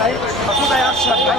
ভাই ভাই আশরাফ ভাই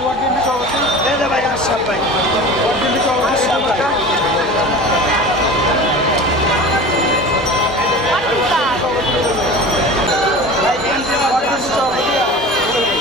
এই যে ভাই আশরাফ ভাই আশরাফ ভাই ভাই বিএনপি পার্টির সভাপতি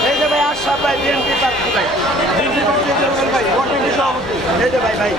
এই যে ভাই আশরাফ ভাই বিএনপি প্রার্থী ভাই বিএনপি পার্টির জনগণ ভাই পার্টির সভাপতি এই যে ভাই ভাই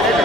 এই যে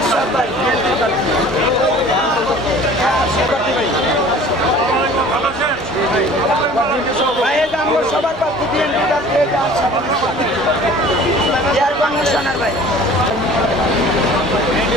আশরাফ ভাই বিএনপি প্রার্থী আশরাফ প্রার্থী ভাই ভাই এই যে আমরা সবার প্রার্থী বিএনপি প্রার্থী এই যে আশরাফ প্রার্থী এয়ার কন্ডিশনার ভাই চাই না এটি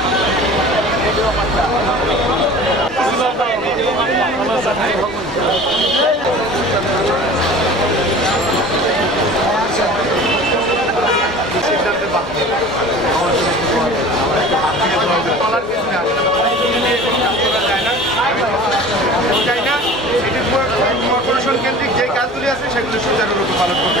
কর্পোরেশন কেন্দ্রিক যে কাজগুলি আছে সেগুলি সুচারুরূপে পালন করবে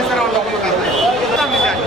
এছাড়া অন্য কোনো কাজ নেই আমি জানি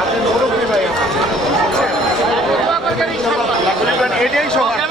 আপনি মুরব্বী ভাই এটাই সবার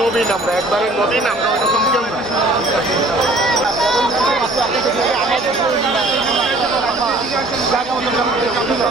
একবারে নবীন আমরা একবারে নবীন আমরা ওইরকম কেউ না।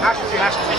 আসছি আসছি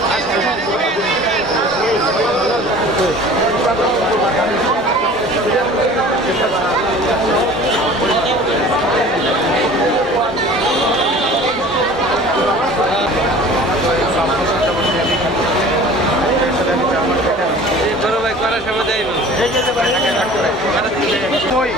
Hoy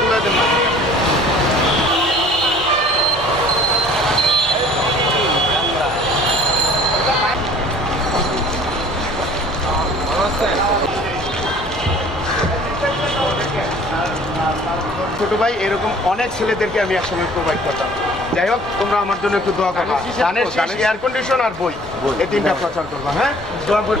ছোট ভাই এরকম অনেক ছেলেদেরকে আমি একসময় প্রোভাইড করতাম। যাই হোক তোমরা আমার জন্য একটু দোয়া করবা গানের এয়ার কন্ডিশন আর বই। এই তিনটা প্রচার করবা হ্যাঁ? দোয়া করে।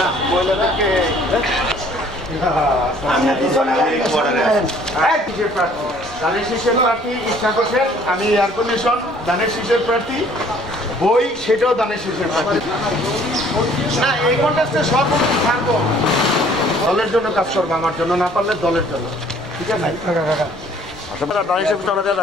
না মহিলাদেরকে আমি এয়ার কন্ডিশন ধানের শীষের প্রার্থী বই সেটাও ধানের শীষের প্রার্থী না এই কন্টেস্টে সর্বোচ্চ থাকব দলের জন্য কাজ করব আমার জন্য না পারলে দলের জন্য ঠিক আছে ধানের শীষ চলা যায়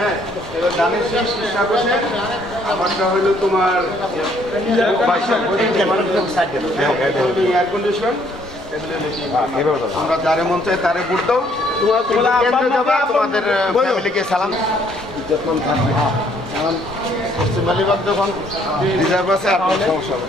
হ্যাঁ এবার ধানের শীষ আমারটা হলো তোমার এয়ার কন্ডিশন আমরা যারে মন চাই তারে ভোট দাও। তোমাদের ফ্যামিলিকে সালাম যখন থাকবে কারণ পশ্চিম আলিবাগ যখন রিজার্ভ আছে সমস্যা হবে।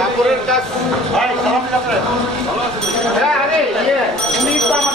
কাপড়ের কাজ। হ্যাঁ আরে ইয়ে। তুমি তো আমার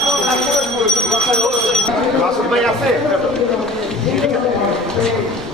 মাসুদ ভাই আছে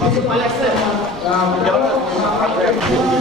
মাসুদ ভাই আছে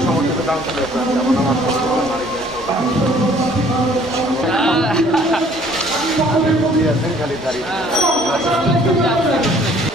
সমর্থিত দাম যেমন আমার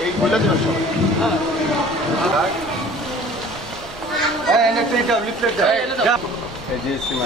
এই বলে দেবেন সবাই হ্যাঁ লিফলেট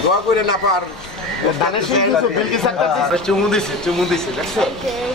দোয়া করে না পার ধানের শীষ দিছো বিলকিস একটা দিছে? চুমু দিছে চুমু দিছে দেখছ?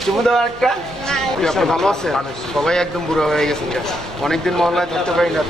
চুমু দেওয়া একটা? আপনি ভালো আছেন? সবাই একদম বুড়ো হয়ে গেছেন অনেকদিন মহল্লায় থাকতে পারি না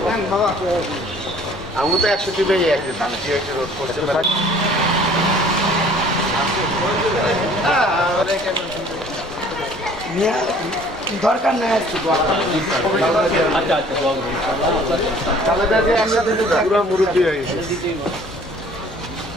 আমি তো একশো টিপে একদিন রোড করতে দরকার নাই আর কি পুরো মুরব্বী হয়ে গেছে।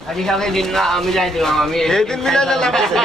আমি যাই দিলাম আমি এই দিন মিলাইলে লাভ আছে।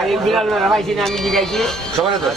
আমি বিড়াল মেরা পাইছি না আমি জিগাইছি। তো?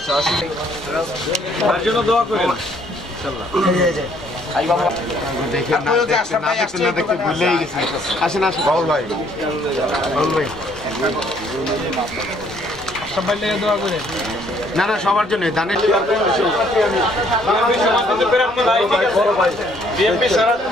না না না দেখতে ভুলেই গেছি আসেন আসেন। বাউল ভাই। বাউল ভাই। না না সবার জন্য। দানের বিএনপি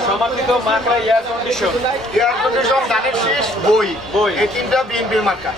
সমর্থিত মাকড়া এয়ার কন্ডিশন এয়ার কন্ডিশন দানের শেষ বই। বই। এই তিনটা বিএনপির মার্কা।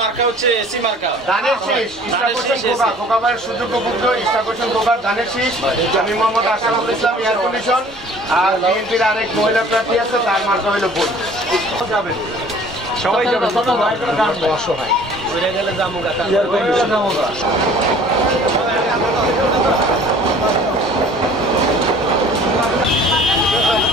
মার্কা হচ্ছে এসি মার্কা। ধানের শীষ ইস্টাকোশন খোকা খোকা ভাইয়ের সুযোগ্য পুত্র ইস্টাকোশন খোকার ধানের শীষ। আমি মোহাম্মদ আশরাফুল ইসলাম এয়ার কন্ডিশন আর বিএনপির আরেক মহিলা প্রার্থী আছে তার মার্কা হইল বই যাবেন। সবাই যাবে অসহায়। এয়ার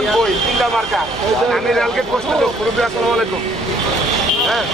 কন্ডিশন বই, তিনটা মার্কা। আমি রেলগেট কষ্ট লোক পুরুবি আসসালামু আলাইকুম। হ্যাঁ?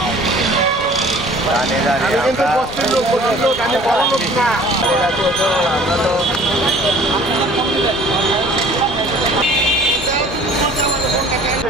আমি কিন্তু পোস্টের লোক পোস্টের লোক আমি বড় লোক না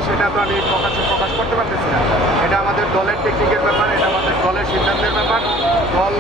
সেটা তো আমি প্রকাশে প্রকাশ করতে পারতেছি না এটা আমাদের দলের টেকনিকের ব্যাপার এটা আমাদের দলের সিদ্ধান্তের ব্যাপার দল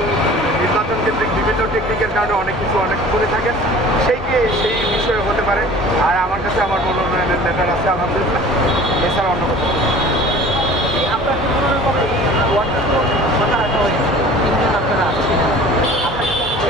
নির্বাচন কেন্দ্রিক বিভিন্ন টেকনিকের কারণে অনেক কিছু অনেক করে থাকেন সেইকে সেই বিষয়ে হতে পারে আর আমার কাছে আমার মনোনয়নের লেটার আছে আলহামদুলিল্লাহ এছাড়া অন্য কথা।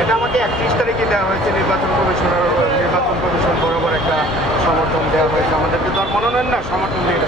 এটা আমাকে একত্রিশ তারিখে দেওয়া হয়েছে নির্বাচন কমিশনের, নির্বাচন কমিশন বরাবর একটা সমর্থন দেওয়া হয়েছে। আমাদেরকে তো আর মনোনয়ন না, সমর্থন দিয়ে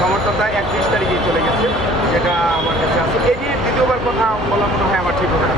সমর্থনটা একত্রিশ তারিখেই চলে গেছে যেটা আমার কাছে আছে এই নিয়ে দ্বিতীয়বার কথা বলা মনে হয় আমার ঠিক হবে না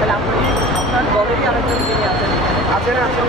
আছেন আছেন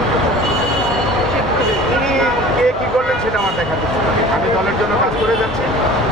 তিনি কে কি করলেন সেটা আমার দেখা দিচ্ছে আমি দলের জন্য কাজ করে যাচ্ছি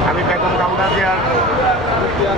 আমি বেগম কামদা জিয়ার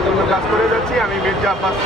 জন্য কাজ করে যাচ্ছি আমি মির্জা আব্বাস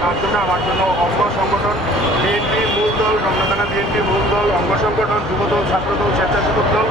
তার জন্য আমার জন্য অঙ্গ সংগঠন বিএনপি মূল দল রমনাদানা বিএনপি মূল দল অঙ্গ সংগঠন যুব দল ছাত্র দল স্বেচ্ছাসেবক দল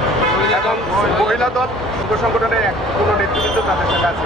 এবং মহিলা দল অঙ্গ সংগঠনের এক কোনো নেতৃত্ব তাদের সাথে আছে।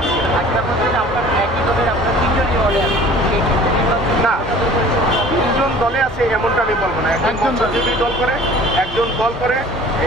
না তিনজন দলে আছে এমনটা আমি বলব না। একজন মৎস্যজীবী দল করে একজন দল করে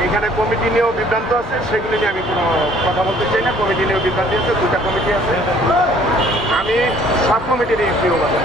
এইখানে কমিটি নিয়েও বিভ্রান্ত আছে সেগুলি নিয়ে আমি কোনো কথা বলতে চাই না। কমিটি নিয়েও বিভ্রান্তি আছে দুটা কমিটি আছে। আমি সব কমিটি নিয়ে প্রিয় কথা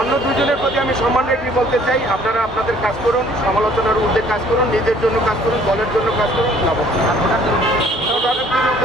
অন্য দুজনের প্রতি আমি সম্মান রেখে বলতে চাই আপনারা আপনাদের কাজ করুন সমালোচনার ঊর্ধ্বে কাজ করুন নিজের জন্য কাজ করুন দলের জন্য কাজ করুন লাভ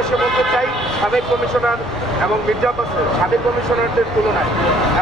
উদ্দেশ্যে বলতে চাই, সাবেক কমিশনার এবং মির্জা আব্বাস সাবেক কমিশনারদের তুলনায়।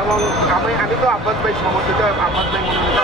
এবং আমি আমি তো আব্বাস ভাই সমর্থিত, আব্বাস ভাই মনোনীত।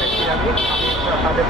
ব্যক্তি আমি তাদের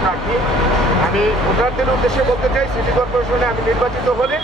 আমি ভোটারদের উদ্দেশ্যে বলতে চাই, সিটি কর্পোরেশনে আমি নির্বাচিত হলে,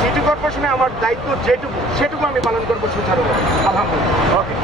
সিটি কর্পোরেশনে আমার দায়িত্ব যেটুকু, সেটুকু আমি পালন করব সুচারুভাবে আলহামদুলিল্লাহ। ওকে